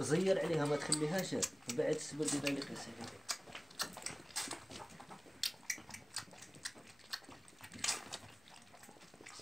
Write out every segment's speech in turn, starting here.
زير عليها ما تخليهاش وبعد تسبر ذلك السهل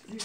عيب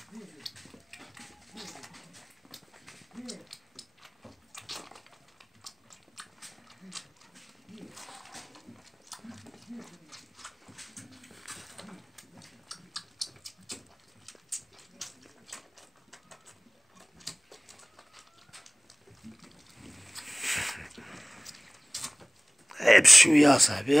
شوي يا صاحبي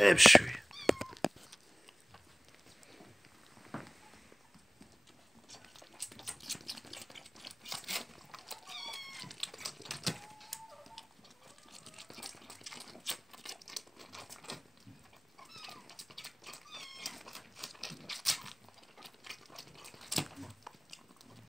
عيب شوي